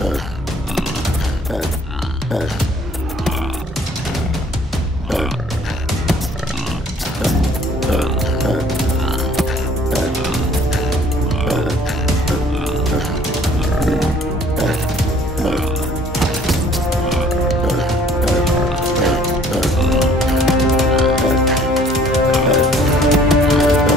Uh,